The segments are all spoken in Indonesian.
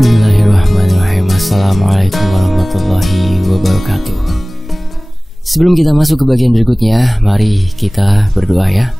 Bismillahirrahmanirrahim Assalamualaikum warahmatullahi wabarakatuh Sebelum kita masuk ke bagian berikutnya Mari kita berdoa ya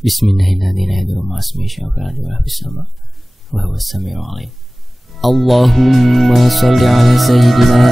Bismillahirrahmanirrahim Allahumma salli ala Sayyidina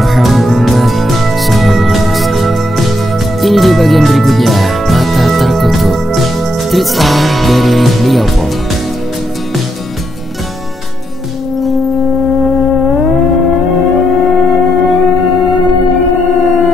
Muhammad Sallallahu alaihi wasallam Ini di bagian berikutnya Mata terkutuk Street Star dari Leopold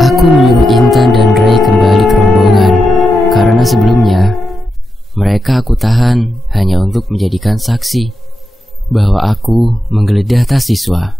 Aku menyuruh Intan dan Ray kembali ke rombongan. Karena sebelumnya Mereka aku tahan hanya untuk menjadikan saksi Bahwa aku menggeledah tas siswa.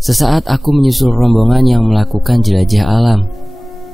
Sesaat aku menyusul rombongan yang melakukan jelajah alam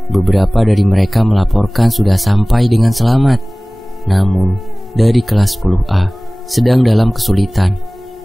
Beberapa dari mereka melaporkan sudah sampai dengan selamat namun, dari kelas 10A sedang dalam kesulitan.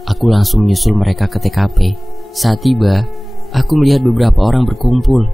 Aku langsung menyusul mereka ke TKP. Saat tiba, aku melihat beberapa orang berkumpul.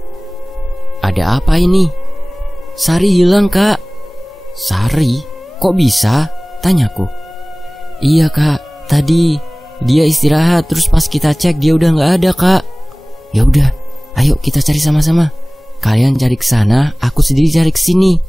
Ada apa ini? Sari hilang, Kak. Sari? Kok bisa? Tanyaku. Iya, Kak. Tadi dia istirahat, terus pas kita cek dia udah nggak ada, Kak. Ya udah, ayo kita cari sama-sama. Kalian cari ke sana, aku sendiri cari ke sini.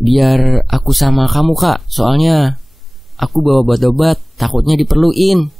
Biar aku sama kamu kak. Soalnya aku bawa obat-obat Takutnya diperluin.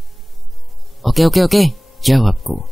Oke oke oke. Jawabku.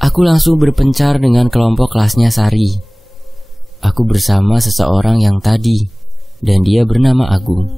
Aku langsung berpencar dengan kelompok kelasnya Sari. Aku bersama seseorang yang tadi Dan dia bernama Agung.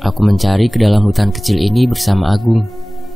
Aku mencari ke dalam hutan kecil ini bersama Agung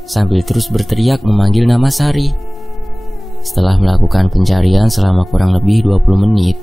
Sambil terus berteriak memanggil nama Sari. Setelah melakukan pencarian selama kurang lebih 20 menit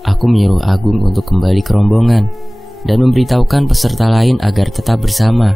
Aku menyuruh Agung untuk kembali ke rombongan dan memberitahukan peserta lain agar tetap bersama.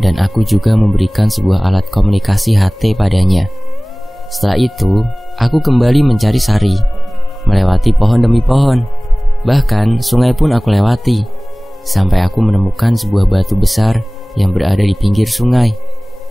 Dan aku juga memberikan sebuah alat komunikasi HT padanya. Setelah itu, aku kembali mencari Sari, melewati pohon demi pohon. Bahkan sungai pun aku lewati, sampai aku menemukan sebuah batu besar yang berada di pinggir sungai.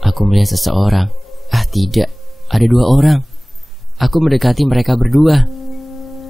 Aku melihat seseorang. Ah tidak, ada dua orang. Aku mendekati mereka berdua.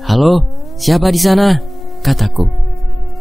Halo, Siapa di sana? Kataku.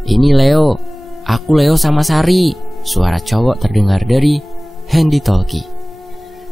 Ini Leo. Aku Leo sama Sari. Suara cowok terdengar dari Handy Talkie.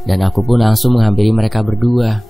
Dan aku pun langsung menghampiri mereka berdua.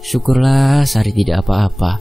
Syukurlah Sari tidak apa-apa.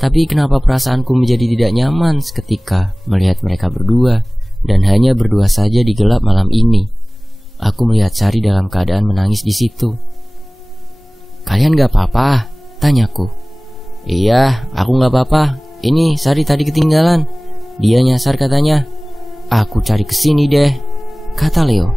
Tapi kenapa perasaanku menjadi tidak nyaman seketika melihat mereka berdua dan hanya berdua saja di gelap malam ini. Aku melihat Sari dalam keadaan menangis di situ. Kalian gak apa-apa? Tanyaku. Iya, aku gak apa-apa. Ini Sari tadi ketinggalan. Dia nyasar katanya. Aku cari ke sini deh. Kata Leo.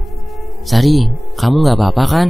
Sari, kamu gak apa-apa kan?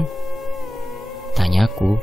Tanyaku.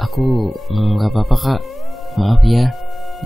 Aku nggak apa-apa kak. Maaf ya,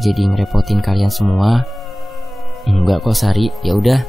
jadi ngerepotin kalian semua. Enggak kok Sari, ya udah.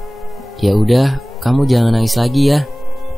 Ya udah, kamu jangan nangis lagi ya.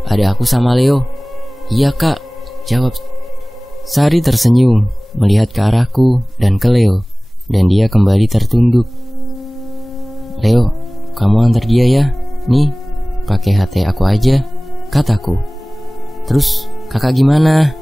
Ada aku sama Leo. Iya kak, jawab. Sari tersenyum melihat ke arahku dan ke Leo dan dia kembali tertunduk. Leo, kamu antar dia ya. Nih, pakai HT aku aja, kataku. Terus kakak gimana?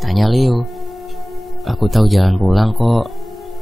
Tanya Leo. Aku tahu jalan pulang kok.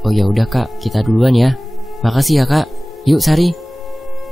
Oh ya udah kak, kita duluan ya. Makasih ya kak. Yuk Sari.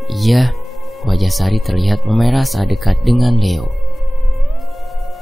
Iya, wajah Sari terlihat memerah saat dekat dengan Leo.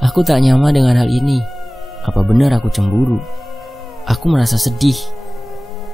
Aku tak nyaman dengan hal ini. Apa benar aku cemburu? Aku merasa sedih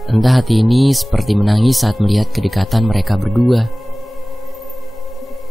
Entah hati ini seperti menangis saat melihat kedekatan mereka berdua.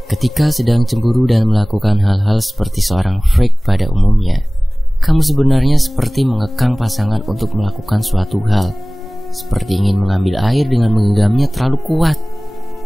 Ketika sedang cemburu dan melakukan hal-hal seperti seorang freak pada umumnya, kamu sebenarnya seperti mengekang pasangan untuk melakukan suatu hal, seperti ingin mengambil air dengan menggenggamnya terlalu kuat.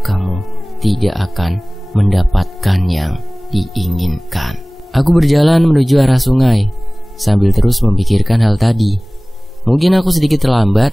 Kamu tidak akan mendapatkan yang diinginkan. Aku berjalan menuju arah sungai sambil terus memikirkan hal tadi. Mungkin aku sedikit terlambat,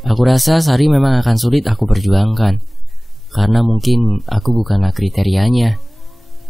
Aku rasa Sari memang akan sulit aku perjuangkan. Karena mungkin aku bukanlah kriterianya.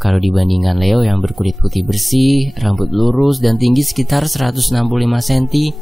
Kalau dibandingkan Leo yang berkulit putih bersih, rambut lurus, dan tinggi sekitar 165 cm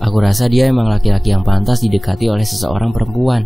Aku rasa dia emang laki-laki yang pantas didekati oleh seseorang perempuan.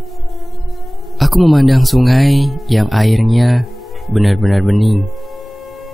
Aku memandang sungai yang airnya benar-benar bening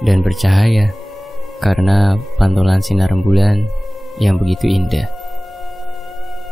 dan bercahaya karena pantulan sinar rembulan yang begitu indah.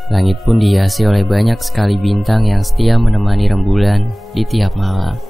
Langit pun dihiasi oleh banyak sekali bintang yang setia menemani rembulan di tiap malam.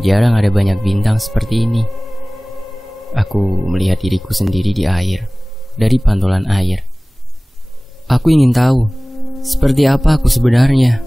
Jarang ada banyak bintang seperti ini. Aku melihat diriku sendiri di air, dari pantulan air. Aku ingin tahu, seperti apa aku sebenarnya.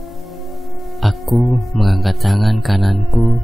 Aku mengangkat tangan kananku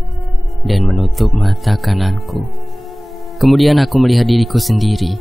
dan menutup mata kananku. Kemudian aku melihat diriku sendiri.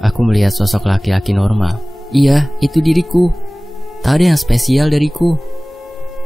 Aku melihat sosok laki-laki normal. Iya, itu diriku. Tak ada yang spesial dariku.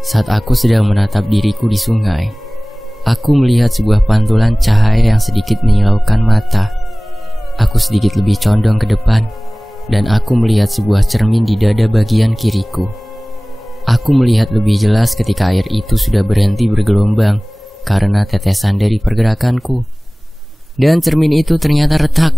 Saat aku sedang menatap diriku di sungai, Aku melihat sebuah pantulan cahaya yang sedikit menyilaukan mata. Aku sedikit lebih condong ke depan, dan aku melihat sebuah cermin di dada bagian kiriku. Aku melihat lebih jelas ketika air itu sudah berhenti bergelombang karena tetesan dari pergerakanku. Dan cermin itu ternyata retak.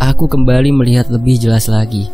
Aku kembali melihat lebih jelas lagi,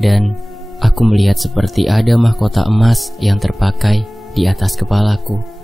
dan aku melihat seperti ada mahkota emas yang terpakai di atas kepalaku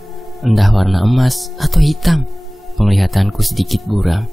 entah warna emas atau hitam. Penglihatanku sedikit buram.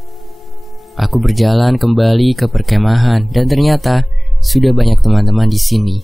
Aku berjalan kembali ke perkemahan dan ternyata sudah banyak teman-teman di sini.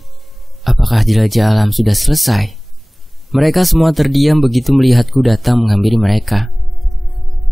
Apakah jelajah alam sudah selesai? Mereka semua terdiam begitu melihatku datang menghampiri mereka.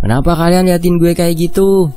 Kenapa kalian liatin gue kayak gitu?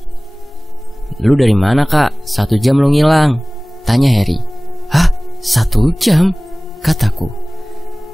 Lu dari mana kak? Satu jam lu ngilang. Tanya Harry. Hah? Satu jam? Kataku.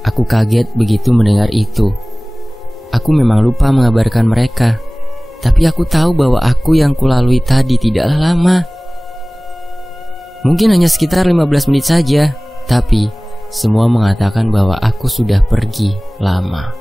Aku kaget begitu mendengar itu Aku memang lupa mengabarkan mereka, tapi aku tahu bahwa aku yang kulalui tadi tidaklah lama. Mungkin hanya sekitar 15 menit saja, tapi semua mengatakan bahwa aku sudah pergi lama.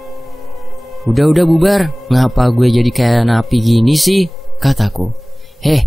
Udah-udah bubar, ngapa gue jadi kayak napi gini sih? Kataku. Heh,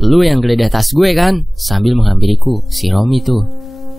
lu yang geledah tas gue kan? Sambil menghampiriku, si Romi tuh.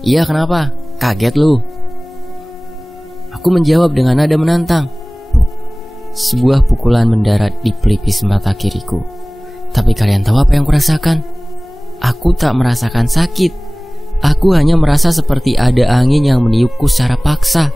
Iya kenapa? Kaget lu? Aku menjawab dengan nada menantang. Sebuah pukulan mendarat di pelipis mata kiriku. Tapi kalian tahu apa yang kurasakan? Aku tak merasakan sakit. Aku hanya merasa seperti ada angin yang meniupku secara paksa.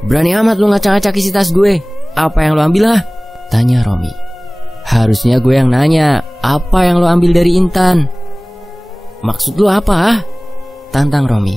Berani amat lu ngacak-ngacak isi tas gue. Apa yang lu ambil lah? Tanya Romi. Harusnya gue yang nanya, apa yang lo ambil dari Intan? Maksud lu apa ah? Tantang Romi.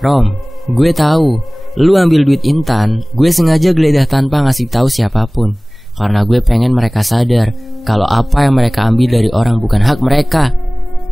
Rom, gue tahu Lu ambil duit Intan, gue sengaja geledah tanpa ngasih tahu siapa pun. Karena gue pengen mereka sadar kalau apa yang mereka ambil dari orang bukan hak mereka.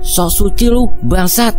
Sok suci lu, bangsat,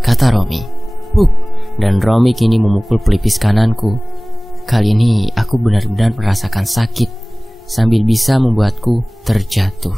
kata Romi. Buk, dan Romi kini memukul pelipis kananku. Kali ini aku benar-benar merasakan sakit sambil bisa membuatku terjatuh.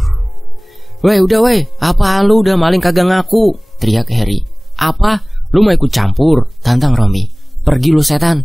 Weh udah weh, apa lu udah maling kagak ngaku? Teriak Harry. Apa? Lu mau ikut campur? Tantang Romi. Pergi lu setan.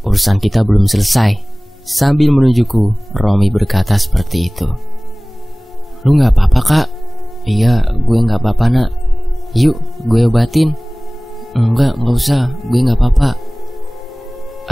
Urusan kita belum selesai. Sambil menunjukku, Romi berkata seperti itu. Lu gak apa-apa kak? Iya, gue gak apa-apa nak. Yuk, gue obatin. Enggak, gak usah, gue gak apa-apa.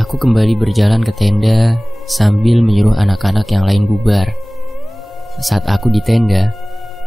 Aku kembali berjalan ke tenda sambil menyuruh anak-anak yang lain bubar. Saat aku di tenda,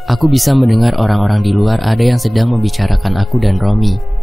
aku bisa mendengar orang-orang di luar ada yang sedang membicarakan aku dan Romi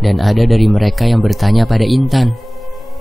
dan ada dari mereka yang bertanya pada Intan.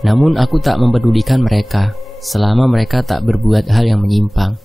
Namun aku tak mempedulikan mereka selama mereka tak berbuat hal yang menyimpang.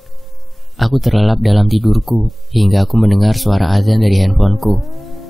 Aku terlelap dalam tidurku hingga aku mendengar suara azan dari handphoneku,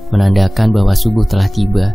menandakan bahwa subuh telah tiba.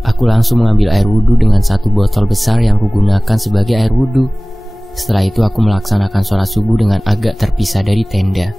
Aku langsung mengambil air wudhu dengan satu botol besar yang kugunakan sebagai air wudhu. Setelah itu aku melaksanakan sholat subuh dengan agak terpisah dari tenda.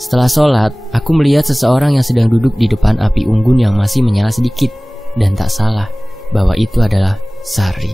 Setelah sholat, aku melihat seseorang yang sedang duduk di depan api unggun yang masih menyala sedikit dan tak salah bahwa itu adalah Sari.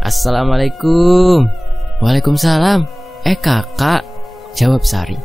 Assalamualaikum. Waalaikumsalam. Eh kakak, jawab Sari.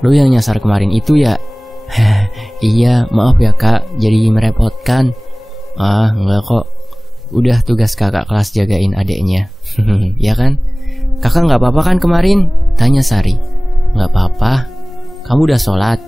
Lu yang nyasar kemarin itu ya? iya, maaf ya kak, jadi merepotkan. Ah, enggak kok. Udah tugas kakak kelas jagain adeknya. ya kan? Kakak nggak apa-apa kan kemarin? Tanya Sari. Nggak apa-apa. Kamu udah sholat?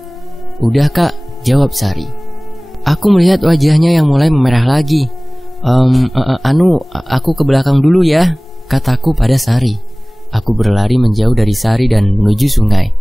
Udah kak, jawab Sari. Aku melihat wajahnya yang mulai memerah lagi. Um, uh, uh, anu, aku ke belakang dulu ya, kataku pada Sari. Aku berlari menjauh dari Sari dan menuju sungai.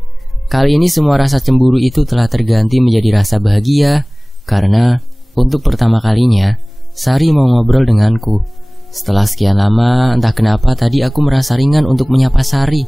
Kali ini semua rasa cemburu itu telah terganti menjadi rasa bahagia karena untuk pertama kalinya Sari mau ngobrol denganku. Setelah sekian lama, entah kenapa tadi aku merasa ringan untuk menyapa Sari.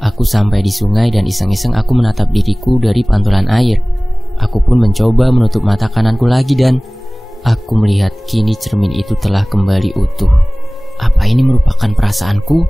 Aku sampai di sungai dan iseng-iseng aku menatap diriku dari pantulan air. Aku pun mencoba menutup mata kananku lagi dan aku melihat kini cermin itu telah kembali utuh. Apa ini merupakan perasaanku?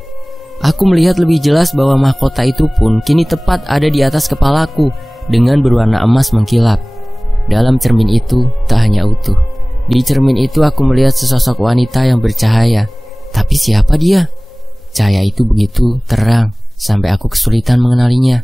Aku melihat lebih jelas bahwa mahkota itu pun kini tepat ada di atas kepalaku dengan berwarna emas mengkilap. Dalam cermin itu tak hanya utuh. Di cermin itu aku melihat sesosok wanita yang bercahaya. Tapi siapa dia? Cahaya itu begitu terang sampai aku kesulitan mengenalinya.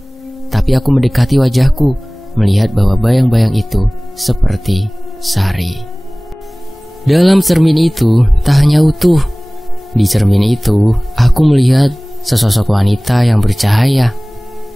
Tapi aku mendekati wajahku, melihat bahwa bayang-bayang itu seperti Sari. Dalam cermin itu tak hanya utuh. Di cermin itu, aku melihat sesosok wanita yang bercahaya.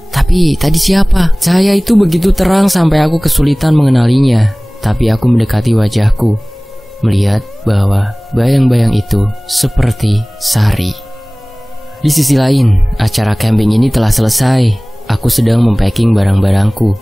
Tapi tadi siapa? Cahaya itu begitu terang sampai aku kesulitan mengenalinya. Tapi aku mendekati wajahku, melihat bahwa bayang-bayang itu seperti Sari. Di sisi lain, acara camping ini telah selesai Aku sedang mempacking barang-barangku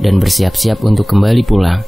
dan bersiap-siap untuk kembali pulang.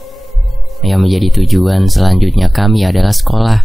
Yang menjadi tujuan selanjutnya kami adalah sekolah.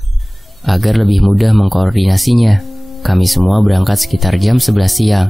Agar lebih mudah mengkoordinasinya, kami semua berangkat sekitar jam 11 siang.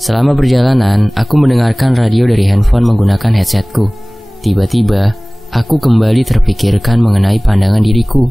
Selama perjalanan, aku mendengarkan radio dari handphone menggunakan headsetku. Tiba-tiba, aku kembali terpikirkan mengenai pandangan diriku.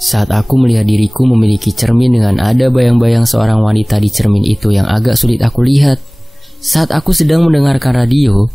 Saat aku melihat diriku memiliki cermin dengan ada bayang-bayang seorang wanita di cermin itu yang agak sulit aku lihat, saat aku sedang mendengarkan radio,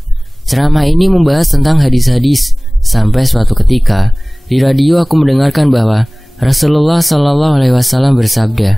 ceramah ini membahas tentang hadis-hadis. Sampai suatu ketika, di radio aku mendengarkan bahwa Rasulullah Shallallahu Alaihi Wasallam bersabda,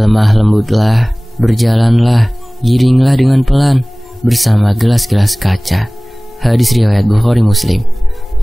lemah lembutlah, berjalanlah, giringlah dengan pelan bersama gelas-gelas kaca. Hadis riwayat Bukhari Muslim.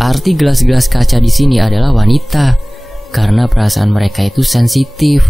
Arti gelas-gelas kaca di sini adalah wanita, karena perasaan mereka itu sensitif,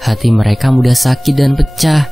hati mereka mudah sakit dan pecah.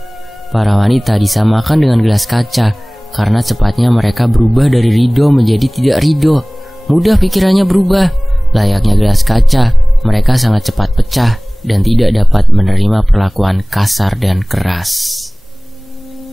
Para wanita disamakan dengan gelas kaca karena cepatnya mereka berubah dari ridho menjadi tidak ridho. Mudah pikirannya berubah. Layaknya gelas kaca, mereka sangat cepat pecah dan tidak dapat menerima perlakuan kasar dan keras.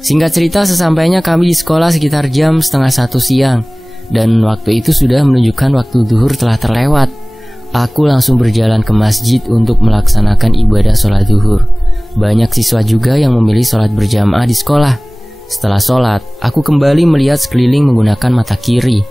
Singkat cerita, sesampainya kami di sekolah sekitar jam setengah satu siang, dan waktu itu sudah menunjukkan waktu duhur telah terlewat. Aku langsung berjalan ke masjid untuk melaksanakan ibadah sholat duhur. Banyak siswa juga yang memilih sholat berjamaah di sekolah. Setelah sholat, aku kembali melihat sekeliling menggunakan mata kiri.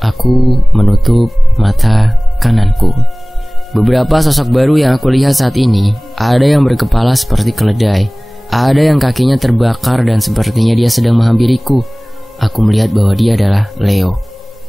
Aku menutup mata kananku. Beberapa sosok baru yang aku lihat saat ini, ada yang berkepala seperti keledai, ada yang kakinya terbakar dan sepertinya dia sedang menghampiriku. Aku melihat bahwa dia adalah Leo.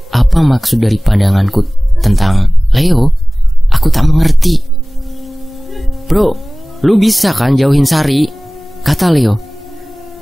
Apa maksud dari pandanganku tentang Leo? Aku tak mengerti. Bro, Lu bisa kan jauhin Sari? Kata Leo.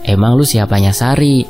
Emang lu siapanya Sari?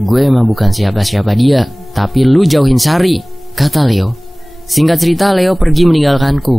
Gue emang bukan siapa-siapa dia, tapi lu jauhin Sari, kata Leo. Singkat cerita, Leo pergi meninggalkanku.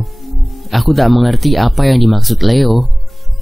Aku tak mengerti apa yang dimaksud Leo.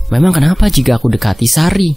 Memang kenapa jika aku dekati Sari?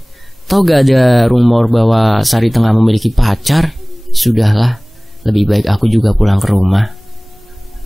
Tau gak ada rumor bahwa Sari tengah memiliki pacar? Sudahlah, lebih baik aku juga pulang ke rumah.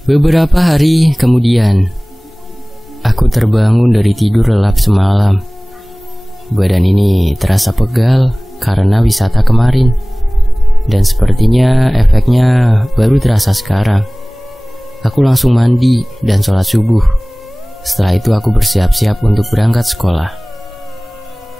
Beberapa hari kemudian, Aku terbangun dari tidur lelap semalam. Badan ini terasa pegal karena wisata kemarin. Dan sepertinya efeknya baru terasa sekarang. Aku langsung mandi dan sholat subuh. Setelah itu aku bersiap-siap untuk berangkat sekolah.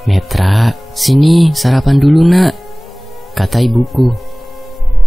Netra, sini sarapan dulu nak, kata ibuku.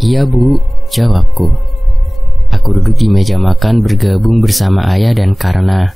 Iya bu, jawabku. Aku duduk di meja makan bergabung bersama ayah dan Karna.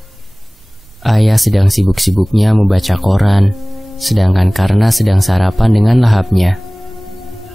Ayah sedang sibuk-sibuknya membaca koran, sedangkan Karna sedang sarapan dengan lahapnya.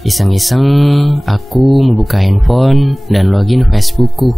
Iseng-iseng, aku membuka handphone dan login Facebookku.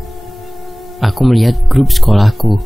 Aku melihat grup sekolahku,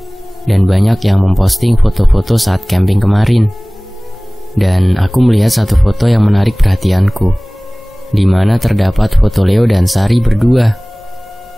dan banyak yang memposting foto-foto saat camping kemarin. Dan aku melihat satu foto yang menarik perhatianku, di mana terdapat foto Leo dan Sari berdua.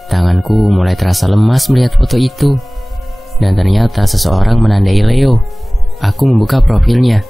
Tanganku mulai terasa lemas melihat foto itu dan ternyata seseorang menandai Leo. Aku membuka profilnya.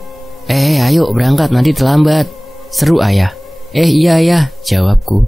Eh, ayo berangkat nanti terlambat. Seru ayah. Eh, iya ayah, jawabku.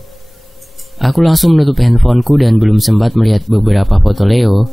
Aku langsung menutup handphoneku dan belum sempat melihat beberapa foto Leo.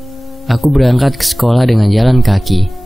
Aku berangkat ke sekolah dengan jalan kaki.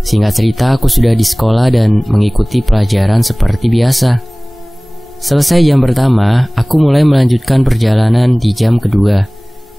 Singkat cerita, aku sudah di sekolah dan mengikuti pelajaran seperti biasa. Selesai jam pertama, aku mulai melanjutkan perjalanan di jam kedua.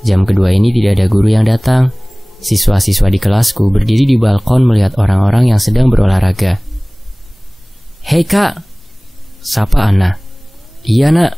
Jam kedua ini tidak ada guru yang datang. Siswa-siswa di kelasku berdiri di balkon melihat orang-orang yang sedang berolahraga. Hei kak, sapa Ana. Iya nak,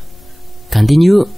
kantin yuk.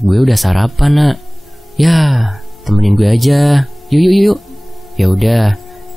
Gue udah sarapan nak. Ya, temenin gue aja. Yuk yuk yuk. Ya udah,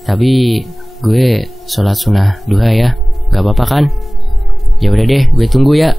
Tapi gue sholat sunnah duha ya. Gak apa-apa kan? Ya udah deh, gue tunggu ya.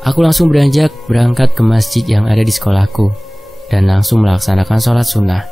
Aku langsung beranjak berangkat ke masjid yang ada di sekolahku dan langsung melaksanakan sholat sunnah.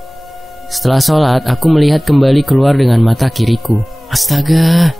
Setelah sholat, aku melihat kembali keluar dengan mata kiriku. Astaga,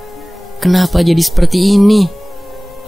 kenapa jadi seperti ini?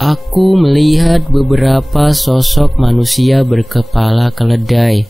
Aku melihat beberapa sosok manusia berkepala keledai.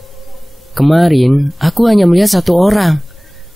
Kemarin, aku hanya melihat satu orang.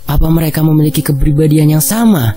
Apa mereka memiliki kepribadian yang sama?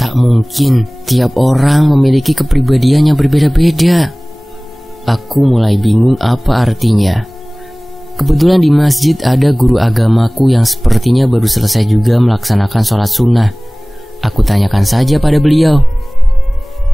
Tak mungkin, tiap orang memiliki kepribadian yang berbeda-beda. Aku mulai bingung apa artinya. Kebetulan di masjid ada guru agamaku yang sepertinya baru selesai juga melaksanakan sholat sunnah. Aku tanyakan saja pada beliau.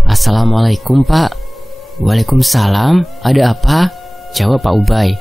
Assalamualaikum pak Waalaikumsalam Ada apa? Jawab Pak Ubay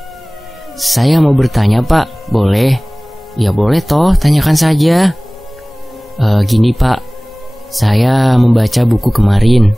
Saya mau bertanya pak Boleh? Ya boleh toh Tanyakan saja. E, Gini pak. Saya membaca buku kemarin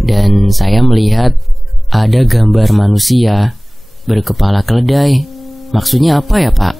Dan saya melihat Ada gambar manusia Berkepala keledai. Maksudnya apa ya pak?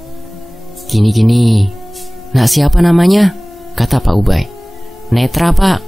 Gini-gini. Nak siapa namanya? Kata Pak Ubay. Netra pak.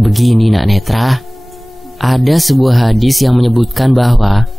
Begini nak Netra, ada sebuah hadis yang menyebutkan bahwa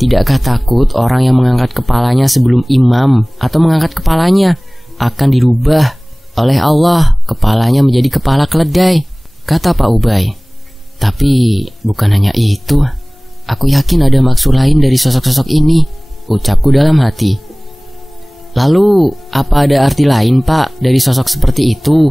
tidakkah takut orang yang mengangkat kepalanya sebelum imam atau mengangkat kepalanya akan dirubah oleh Allah kepalanya menjadi kepala keledai, kata Pak Ubay. Tapi bukan hanya itu, aku yakin ada maksud lain dari sosok-sosok ini, ucapku dalam hati. Lalu, apa ada arti lain pak dari sosok seperti itu?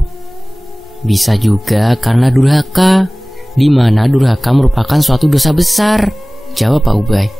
Bisa juga karena durhaka, di mana durhaka merupakan suatu dosa besar. Jawab Pak Ubay.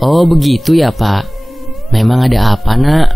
Oh begitu ya Pak. Memang ada apa nak?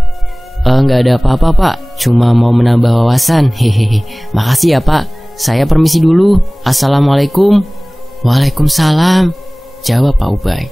Eh, nggak ada apa-apa Pak. Cuma mau menambah wawasan. Hehehe. Makasih ya Pak. Saya permisi dulu. Assalamualaikum. Waalaikumsalam. Jawab Pak Ubay.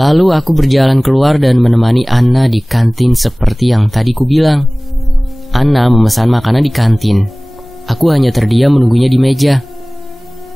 Lalu aku berjalan keluar dan menemani Anna di kantin seperti yang tadi ku bilang. Anna memesan makanan di kantin. Aku hanya terdiam menunggunya di meja.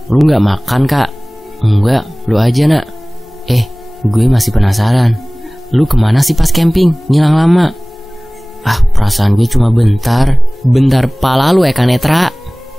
Lu nggak makan kak? Enggak, lu aja nak. Eh, gue masih penasaran. Lu ke mana sih pas camping? Ngilang lama. Ah, perasaan gue cuma bentar. Bentar pala lu Eka Netra.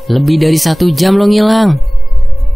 Lebih dari satu jam lo ngilang.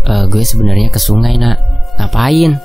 Uh, gue sebenarnya ke sungai nak. Ngapain?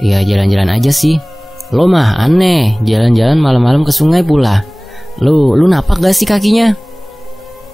Ya jalan-jalan aja sih. Lo mah aneh, jalan-jalan malam-malam ke sungai pula. Lu, lu napak gak sih kakinya?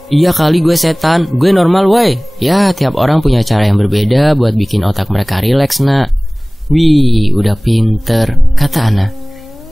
Iya kali gue setan, gue normal woi. Ya, tiap orang punya cara yang berbeda buat bikin otak mereka rileks nak. Wih, udah pinter, kata Ana.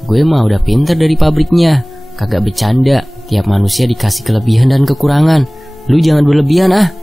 Gue mah udah pinter dari pabriknya, kagak bercanda. Tiap manusia dikasih kelebihan dan kekurangan. Lu jangan berlebihan ah.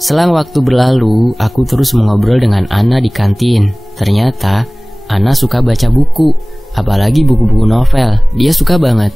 Selang waktu berlalu, aku terus mengobrol dengan Ana di kantin. Ternyata, Ana suka baca buku, apalagi buku-buku novel. Dia suka banget.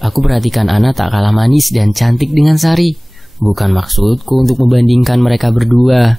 Aku perhatikan Ana tak kalah manis dan cantik dengan Sari. Bukan maksudku untuk membandingkan mereka berdua.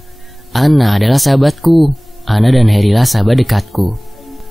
Ana adalah sahabatku. Ana dan Herilah sahabat dekatku.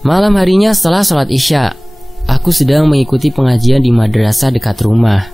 Malam harinya setelah sholat isya, aku sedang mengikuti pengajian di madrasah dekat rumah.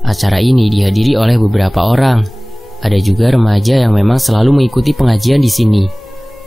Acara ini dihadiri oleh beberapa orang. Ada juga remaja yang memang selalu mengikuti pengajian di sini.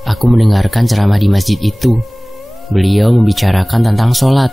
Aku mendengarkan ceramah di masjid itu. Beliau membicarakan tentang sholat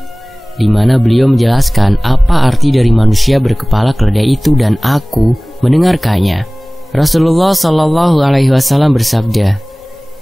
di mana beliau menjelaskan apa arti dari manusia berkepala keledai itu dan aku mendengarkannya. Rasulullah Shallallahu Alaihi Wasallam bersabda,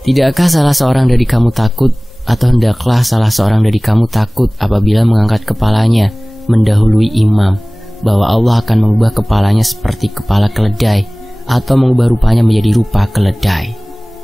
Tidakkah salah seorang dari kamu takut atau hendaklah salah seorang dari kamu takut apabila mengangkat kepalanya mendahului imam bahwa Allah akan mengubah kepalanya seperti kepala keledai atau mengubah rupanya menjadi rupa keledai.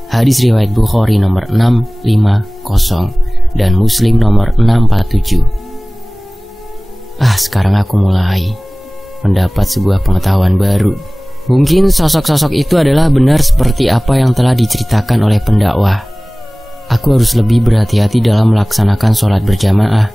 Hadis riwayat Bukhari nomor 650 dan Muslim nomor 647. Ah, sekarang aku mulai mendapat sebuah pengetahuan baru. Mungkin sosok-sosok itu adalah benar seperti apa yang telah diceritakan oleh pendakwah. Aku harus lebih berhati-hati dalam melaksanakan sholat berjamaah.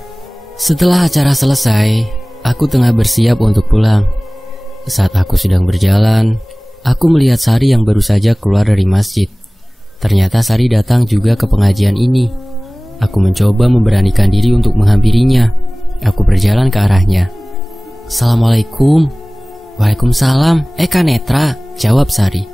Setelah acara selesai, aku tengah bersiap untuk pulang. Saat aku sedang berjalan, aku melihat Sari yang baru saja keluar dari masjid. Ternyata Sari datang juga ke pengajian ini. Aku mencoba memberanikan diri untuk menghampirinya. Aku berjalan ke arahnya. Assalamualaikum. Waalaikumsalam. Eh Netra, jawab Sari.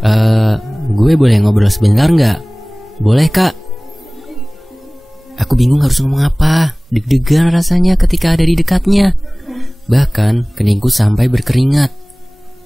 Eh, gue boleh ngobrol sebentar nggak? Boleh kak. Aku bingung harus ngomong apa. Deg-degan rasanya ketika ada di dekatnya. Bahkan keningku sampai berkeringat.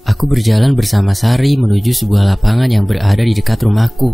Aku berjalan bersama Sari menuju sebuah lapangan yang berada di dekat rumahku.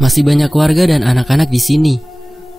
Masih banyak warga dan anak-anak di sini.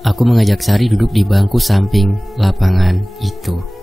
Aku mengajak Sari duduk di bangku samping lapangan itu.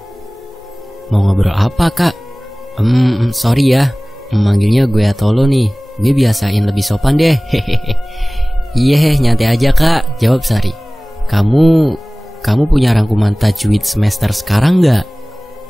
Mau ngobrol apa kak? Hmm, sorry ya, memanggilnya gue Atolo nih. Gue biasain lebih sopan deh. Hehehe. Iya, nyantai aja kak, jawab Sari. Kamu, kamu punya rangkuman tajwid semester sekarang nggak?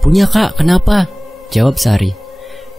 Punya kak, kenapa? Jawab Sari.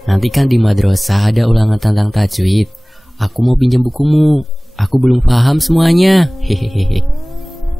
Nanti kan di madrasah ada ulangan tentang tajwid. Aku mau pinjam bukumu. Aku belum paham semuanya. Hehehe.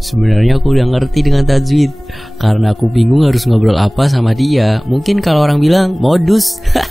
Sebenarnya aku udah ngerti dengan tajwid. Karena aku bingung harus ngobrol apa sama dia. Mungkin kalau orang bilang modus.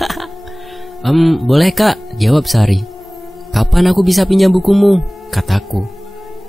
Um, Boleh kak, jawab Sari. Kapan aku bisa pinjam bukumu? Kataku.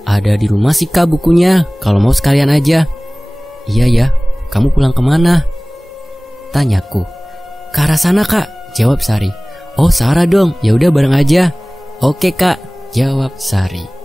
Ada di rumah sih kak bukunya. Kalau mau sekalian aja. Iya ya, kamu pulang ke mana? Tanyaku. Ke arah sana kak Jawab Sari. Oh Sarah dong, ya udah bareng aja. Oke kak, jawab Sari.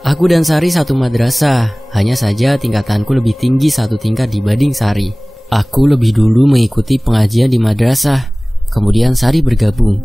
Aku dan Sari satu madrasah, hanya saja tingkatanku lebih tinggi satu tingkat dibanding Sari. Aku lebih dulu mengikuti pengajian di madrasah, kemudian Sari bergabung.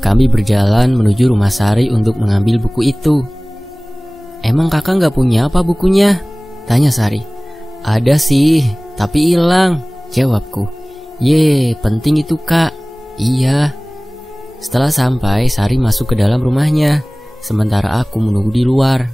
Kami berjalan menuju rumah Sari untuk mengambil buku itu. Emang kakak nggak punya apa bukunya? Tanya Sari. Ada sih, tapi hilang, jawabku. Ye, penting itu kak. Iya. Setelah sampai, Sari masuk ke dalam rumahnya, sementara aku menunggu di luar.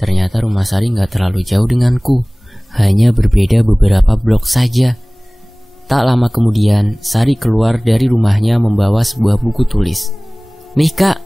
Ternyata rumah Sari nggak terlalu jauh denganku, hanya berbeda beberapa blok saja. Tak lama kemudian, Sari keluar dari rumahnya membawa sebuah buku tulis. Nih kak,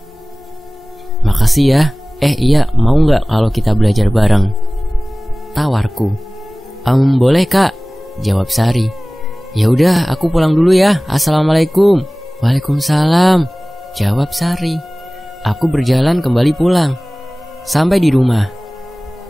makasih ya. Eh iya, mau nggak kalau kita belajar bareng? Tawarku. Um, boleh kak, jawab Sari. Ya udah, aku pulang dulu ya. Assalamualaikum. Waalaikumsalam. Jawab Sari. Aku berjalan kembali pulang. Sampai di rumah.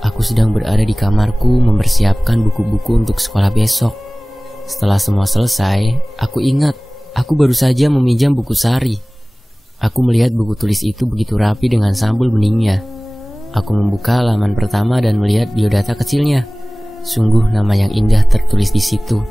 Aku sedang berada di kamarku mempersiapkan buku-buku untuk sekolah besok. Setelah semua selesai, aku ingat aku baru saja meminjam buku Sari. Aku melihat buku tulis itu begitu rapi dengan sambul beningnya. Aku membuka halaman pertama dan melihat biodata kecilnya. Sungguh nama yang indah tertulis di situ.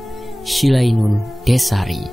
Shilainun Desari.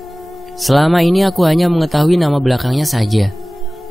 Selama ini aku hanya mengetahui nama belakangnya saja.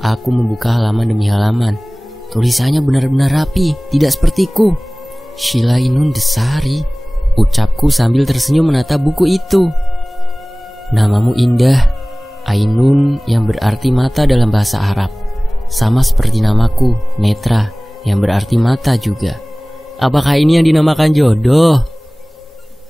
Aku membuka halaman demi halaman. Tulisannya benar-benar rapi, tidak sepertiku. Shilainun Desari. Ucapku sambil tersenyum menatap buku itu. Namamu indah, Ainun yang berarti mata dalam bahasa Arab. Sama seperti namaku, Netra, yang berarti mata juga. Apakah ini yang dinamakan jodoh?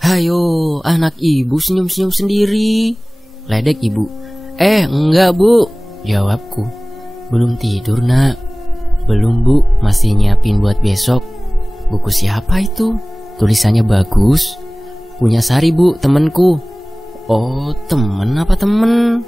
Hayo, anak ibu senyum-senyum sendiri. Ledek ibu. Eh, enggak bu. Jawabku. Belum tidur nak. Belum bu, masih nyiapin buat besok. Buku siapa itu? Tulisannya bagus. Punya Sari bu, temenku. Oh, temen apa temen?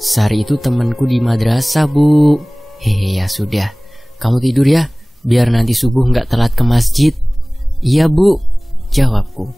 Sari itu temenku di madrasah bu. Hehe ya sudah. Kamu tidur ya, biar nanti subuh nggak telat ke masjid. Iya bu, jawabku.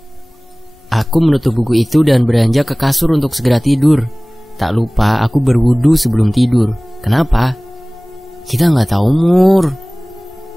Aku menutup buku itu dan beranjak ke kasur untuk segera tidur. Tak lupa aku berwudu sebelum tidur. Kenapa? Kita nggak tahu umur.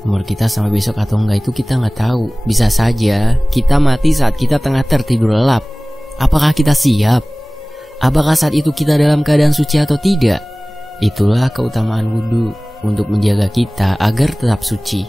Umur kita sampai besok atau enggak itu kita nggak tahu. Bisa saja kita mati saat kita tengah tertidur lelap. Apakah kita siap? Apakah saat itu kita dalam keadaan suci atau tidak? Itulah keutamaan wudhu untuk menjaga kita agar tetap suci.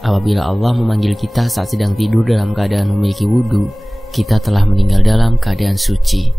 Apabila Allah memanggil kita saat sedang tidur dalam keadaan memiliki wudhu, kita telah meninggal dalam keadaan suci.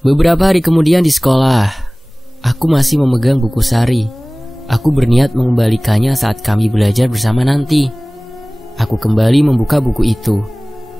Beberapa hari kemudian di sekolah, aku masih memegang buku sari. Aku berniat mengembalikannya saat kami belajar bersama nanti. Aku kembali membuka buku itu,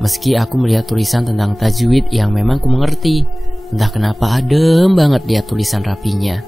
meski aku melihat tulisan tentang tajwid yang memang ku mengerti. Entah kenapa adem banget lihat tulisan rapinya.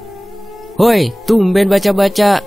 Hoi, tumben baca-baca.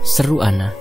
Seru Ana.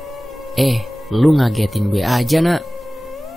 Eh, lu ngagetin gue aja nak.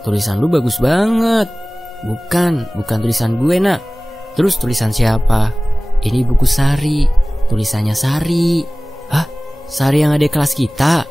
Tulisan lu bagus banget. Bukan, bukan tulisan gue nak. Terus tulisan siapa? Ini buku Sari. Tulisannya Sari. Hah? Sari yang ada kelas kita?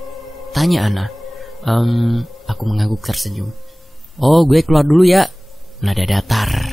Tanya Ana. Um, aku mengangguk tersenyum. Oh, gue keluar dulu ya. Nada datar.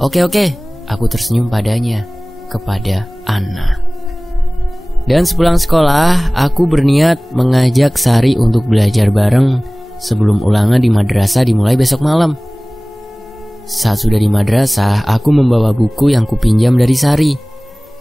Oke, oke. Aku tersenyum padanya. Kepada Ana. Dan sepulang sekolah, aku berniat mengajak Sari untuk belajar bareng sebelum ulangan di madrasah dimulai besok malam. Saat sudah di madrasah, aku membawa buku yang kupinjam dari Sari.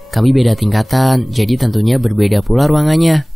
Kami beda tingkatan, jadi tentunya berbeda pula ruangannya.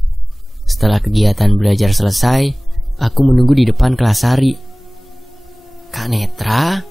Setelah kegiatan belajar selesai, aku menunggu di depan kelas Sari. Kak Netra?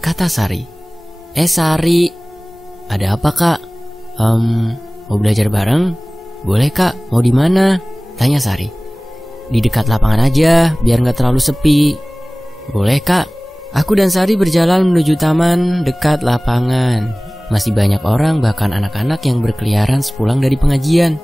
Kata Sari. Eh Sari, ada apa kak? Um, mau belajar bareng? Boleh kak, mau di mana? Tanya Sari. Di dekat lapangan aja, biar nggak terlalu sepi. Boleh kak, Aku dan Sari berjalan menuju taman dekat lapangan. Masih banyak orang bahkan anak-anak yang berkeliaran sepulang dari pengajian.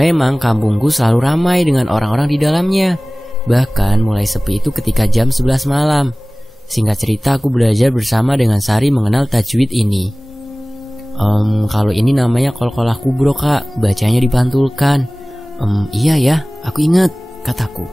Memang kampungku selalu ramai dengan orang-orang di dalamnya. Bahkan mulai sepi itu ketika jam 11 malam. Singkat cerita aku belajar bersama dengan Sari mengenal tajwid ini. Um, kalau ini namanya kol-kolah kubro kak, bacanya dipantulkan. Um, iya ya, aku ingat, kataku.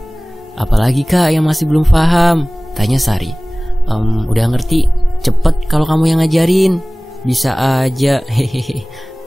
Apalagi kak yang masih belum paham, tanya Sari um, udah ngerti cepet kalau kamu yang ngajarin bisa aja hehehe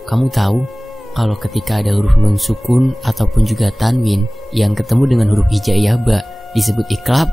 kamu tahu kalau ketika ada huruf nun sukun ataupun juga tanwin yang ketemu dengan huruf hijaiyah ba disebut iklab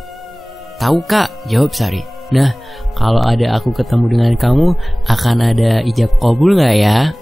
tahu kak jawab Sari nah kalau ada aku ketemu dengan kamu akan ada ijab kabul nggak ya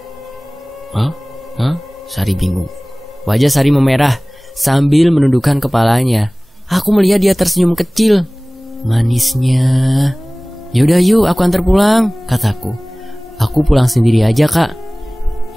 Hah? Hah? Sari bingung wajah Sari memerah sambil menundukkan kepalanya aku melihat dia tersenyum kecil Manisnya. Yaudah yuk, aku antar pulang, kataku. Aku pulang sendiri aja kak.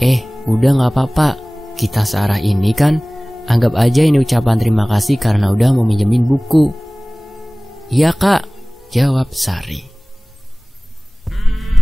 Eh, udah gak apa-apa. Kita searah ini kan. Anggap aja ini ucapan terima kasih karena udah mau minjemin buku. Iya kak, jawab Sari.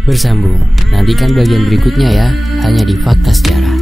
Bersambung, nantikan bagian berikutnya ya, hanya di Fakta Sejarah.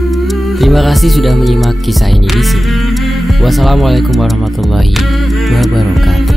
Terima kasih sudah menyimak kisah ini di sini. Wassalamualaikum warahmatullahi wabarakatuh.